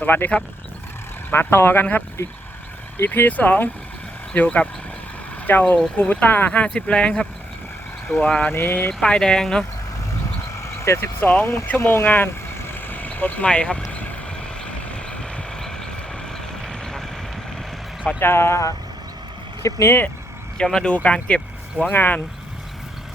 สวัสดีครับ มาต่อกันครับอีก EP สองอยู่กับเจ้าคูบูต้า50แรงครับ ตัวนี้ป้ายแดงเนาะ72ชั่วโมงงานรถใหม่ครับ ขอจะคลิปนี้จะมาดูการเก็บหัวงาน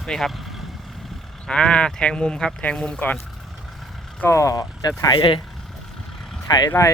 นี่ครับอ่าแทงมุมครับ แทงมุมก่อน ก็จะไถไถ ไล่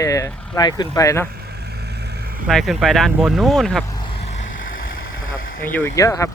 ไล่ขึ้นไปเนาะไล่ขึ้นไปด้านบนนู่นครับนะครับยังอยู่อีกเยอะครับ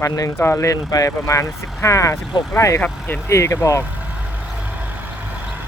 วันหนึ่งก็เล่นไปประมาณ 15-16 ไร่ครับ เห็นพี่ก็บอก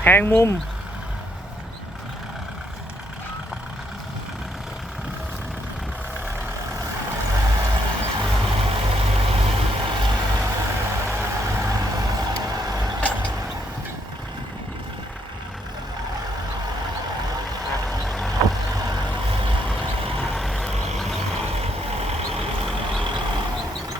แทงมุม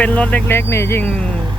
เป็นรถเล็กๆนี่ยิ่ง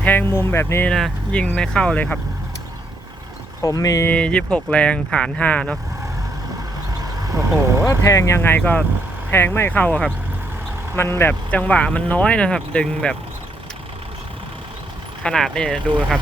แทงมุมแบบนี้นะ ยิ่งไม่เข้าเลยครับ ผมมี 26 แรงผ่าน5เนาะโอ้โหแทงยังไงก็แทงไม่เข้าครับ มันแบบจังหวะมันน้อยนะครับ ดึงแบบ ขนาดนี้ดูครับ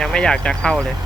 ยังไม่อยากจะเข้าเลย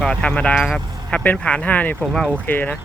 ก็ธรรมดาครับ ถ้าเป็นผ่าน5นี่ผมว่าโอเคนะ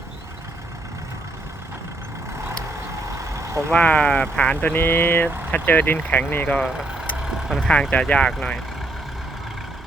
ผมว่าผานตัวนี้ถ้าเจอดินแข็งนี่ก็ค่อนข้างจะยากหน่อย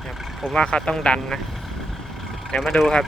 ครับผมว่าเขาต้องดันนะ เดี๋ยวมาดูครับ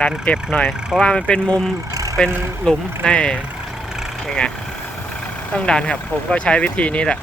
ดันเก็บหน่อย เพราะว่ามันเป็นมุมเป็นหลุมแน่ยังไงต้องดันครับ ผมก็ใช้วิธีนี้แหละ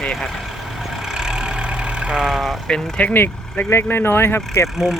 นี่ครับก็เป็นเทคนิคเล็กๆ น้อยๆครับ เก็บมุม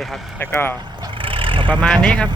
นี่ครับ แล้วก็ประมาณนี้ครับ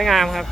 วยงามครับ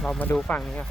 เรามาดูฝั่งนี้ครับ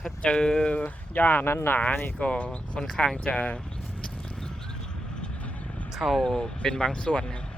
ถ้าเจอหญ้านั้นหนานี่ก็ค่อนข้างจะ เข้าเป็นบางส่วนนะครับ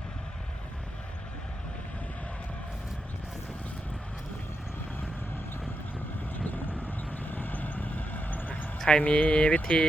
ครมีวิธี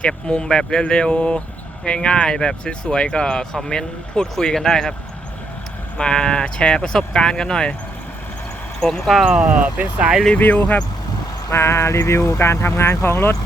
เก็บมุมแบบเร็วๆ ง่ายๆ แบบสวยๆ ก็คอมเมนต์พูดคุยกันได้ครับ มาแชร์ประสบการณ์กันหน่อย ผมก็เป็นสายรีวิวครับ มารีวิวการทำงานของรถ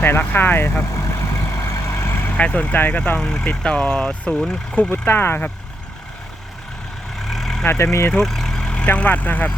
แต่ละค่ายครับ ใครสนใจก็ต้องติดต่อศูนย์คูบูต้าครับอาจจะมีทุกจังหวัดนะครับ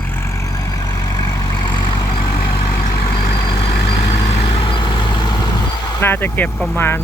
น่าจะเก็บประมาณ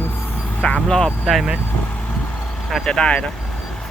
สามรอบได้ไหม น่าจะได้นะ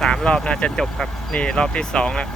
สามรอบน่าจะจบครับ นี่รอบที่สองแล้ว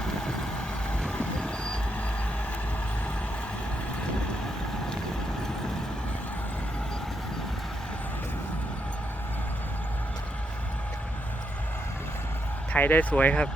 ไทยได้สวยครับ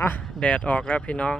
อะแดดออกแล้วพี่น้อง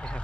นี่ครับ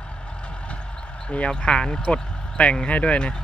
มีเอาผานกดแต่งให้ด้วยนะ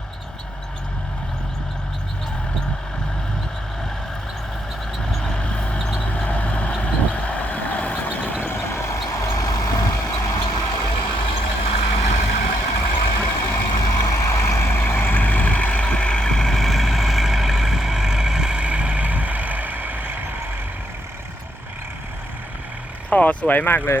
ท่อ สวยมากเลย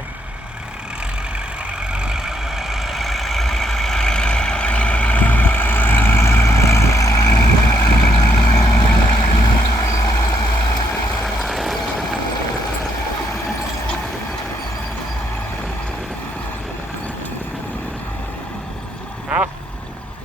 เอา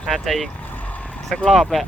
น่าจะอีกสักรอบแหละ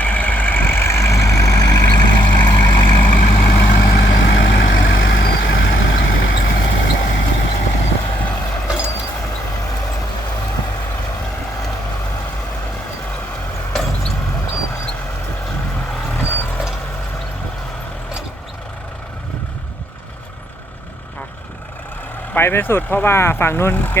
ไปไม่สุด เพราะว่าฝั่งนู้นแก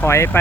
ถอยไป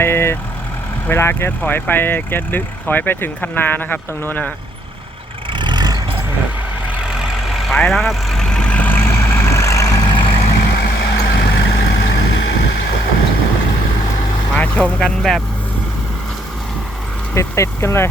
เวลาแกถอยไปแกดึถอยไปถึงคันนานะครับ ตรงนู้นนะไปแล้วครับมาชมกันแบบ ติดติดกันเลย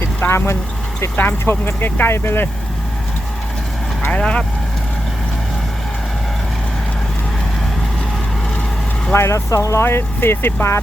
ติดตามกันติดตามชมกันใกล้ ๆ ไปเลย ไปแล้วครับ ไล่ละ240 บาท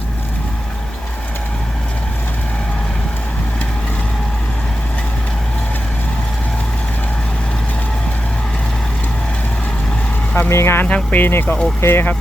ถ้ามีงานทั้งปีนี่ก็โอเคครับ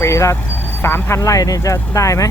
ปีละ3,000ไร่นี่จะได้ไหม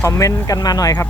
คอมเมนต์กันมาหน่อยครับ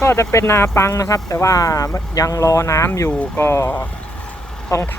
ก็จะเป็นนาปังนะครับ แต่ว่ายังรอน้ำอยู่ก็ต้องไถ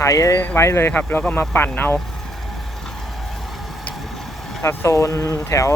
ไว้เลยครับ แล้วก็มาปั่นเอาถ้าโซนแถว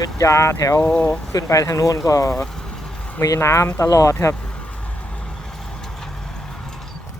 ยุทธยาแถวขึ้นไปทางนู้นก็มีน้ำตลอดครับ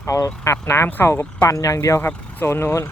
เอาอัดน้ำเข้ากับปั่นอย่างเดียวครับ โซนนู้น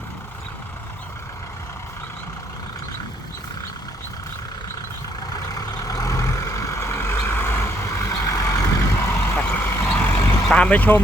ตามไปชม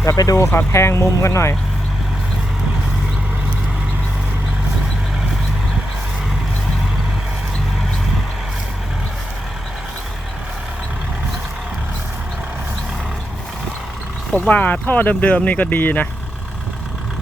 เดี๋ยวไปดูขอแทงมุมกันหน่อย ผมว่าท่อเดิมๆนี่ก็ดีนะ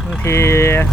บางที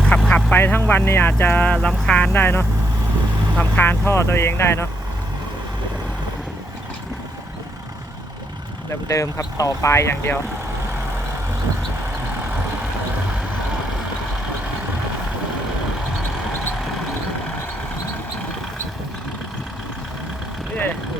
ขับขับไปทั้งวันนี่อาจจะลำคาญได้เนาะลำคาญท่อตัวเองได้เนาะเดิมๆครับต่อไปอย่างเดียว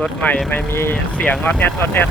รถใหม่ไม่มีเสียงออดแอดออดแอด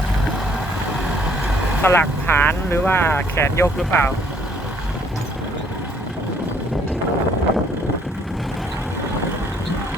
สลักฐานหรือว่าแขนยกหรือเปล่า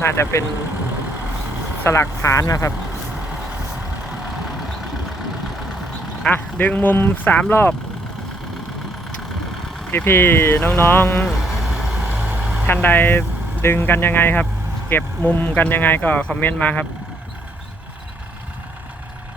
น่าจะเป็นสลักฐานนะครับ อะ ดึงมุมสามรอบ พี่ๆน้องๆท่านใดดึงกันยังไงครับ เก็บมุมกันยังไงก็คอมเมนต์มาครับ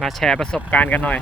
มาแชร์ประสบการณ์กันหน่อย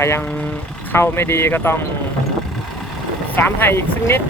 ถ้ายังเข้าไม่ดีก็ต้องสามให้อีกสักนิด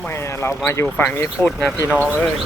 ไมเรามาอยู่ฝั่งนี้พูดนะพี่น้องเอ้ย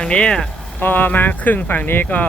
ฝั่งนี้พอมาครึ่งฝั่งนี้ก็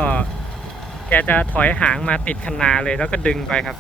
แกจะถอยหางมาติดคันนาเลยแล้วก็ดึงไปครับ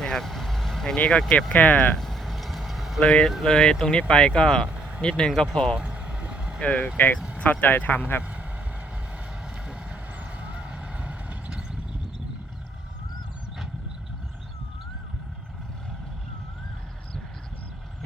นี่ครับในนี้ก็เก็บแค่ เลยเลยตรงนี้ไปก็นิดนึงก็พอ เออแกเข้าใจทำครับ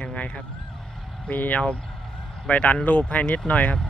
ยังไงครับ มีเอาใบดันรูปให้นิดหน่อยครับ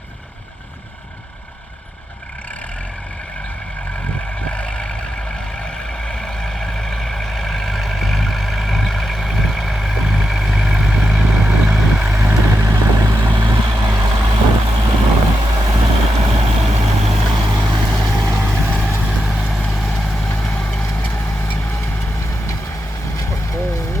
โอ้โห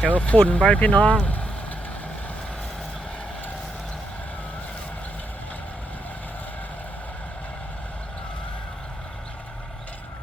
เจอ ฝุ่นไปพี่น้อง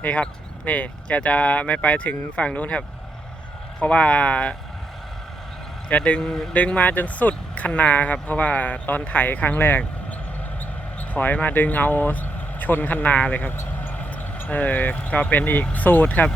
นี่ครับ นี่แกจะไม่ไปถึงฝั่งนู้นครับ เพราะว่า จะดึงดึงมาจนสุดคันนาครับ เพราะว่าตอนไถครั้งแรก ถอยมาดึงเอาชนคันนาเลยครับ เออ ก็เป็นอีกสูตรครับ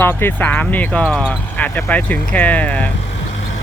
รอบที่สามนี่ก็อาจจะไปถึงแค่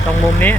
ตรงมุมนี้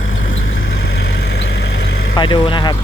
คอยดูนะครับ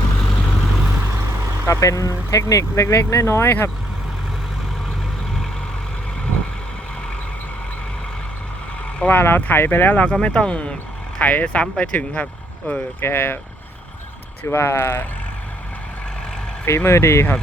ก็เป็นเทคนิคเล็กๆน้อยๆครับ เพราะว่าเราไถไปแล้วเราก็ไม่ต้องไถซ้ำไปถึงครับ เออ แก ถือว่าฝีมือดีครับ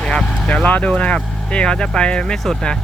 นี่ครับ เดี๋ ยวรอดูนะครับที่เขาจะไปไม่สุดนะ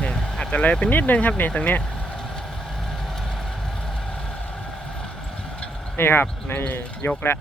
เนี่ยอาจจะเลยไปนิดนึงครับนี่ตรงนี้นี่ครับนี่ยกแล้ว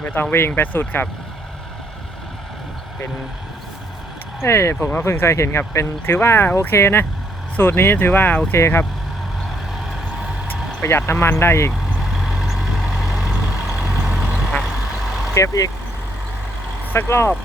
ไม่ต้องวิ่งไปสุดครับ เป็นเอ้ผมก็เพิ่งเคยเห็นครับ เป็นถือว่าโอเคนะ สูตรนี้ถือว่าโอเคครับ ประหยัดน้ำมันได้อีกอะ เก็บอีกสักรอบ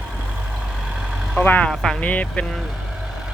เพราะว่าฝั่งนี้เป็น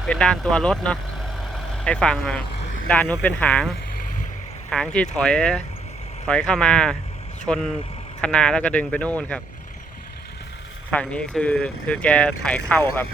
เป็นด้านตัวรถเนาะไอ้ฝั่งด้านนู้นเป็นหาง หางที่ถอยถอยเข้ามาชนคนาแล้วก็ดึงไปนู่นครับ ฝั่งนี้คือคือแกถ่ายเข้าครับ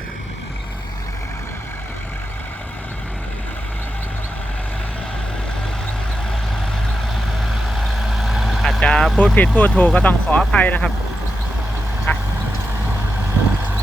อาจจะพูดผิดพูดถูกก็ต้องขออภัยนะครับ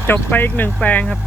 จบไปอีกหนึ่งแปลงครับ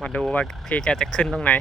มาดูว่าพี่แกจะขึ้นตรงไหน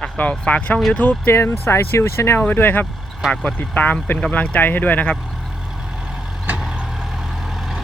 อะก็ฝากช่อง YouTube เจมส์สายชิวชาแนลไว้ด้วยครับ ฝากกดติดตามเป็นกำลังใจให้ด้วยนะครับ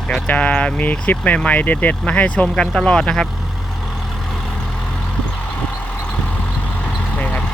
เดี๋ยวจะมีคลิปใหม่ ๆ เด็ด ๆ มาให้ชมกันตลอดนะครับ นี่ครับ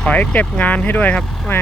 ข อให้เก็บงานให้ด้วยครับแหม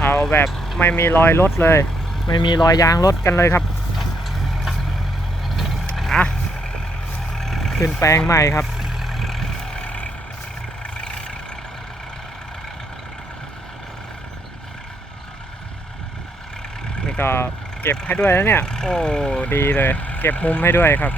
เอาแบบไม่มีรอยรถเลย ไม่มีรอยยางรถกันเลยครับอะขึ้นแปลงใหม่ครับนี่ก็เก็บให้ด้วยแล้วเนี่ย โอ้ดีเลย เก็บมุมให้ด้วยครับ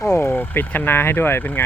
โอ้ ปิดคันนาให้ด้วยเป็นไง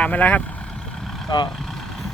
อ่ามาแล้วครับ ก็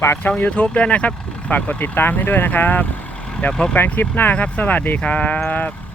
ฝากช่อง YouTube ด้วยนะครับ ฝากกดติดตามให้ด้วยนะครับ เดี๋ยวพบกันคลิปหน้าครับ สวัสดีครับ